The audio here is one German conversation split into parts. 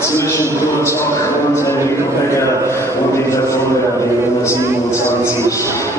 zwischen Bruder und Enrico Becker und den der der Nummer 27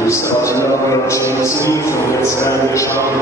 ist Otto Lauer und James Lee von jetzt geschaut,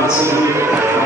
was sie hier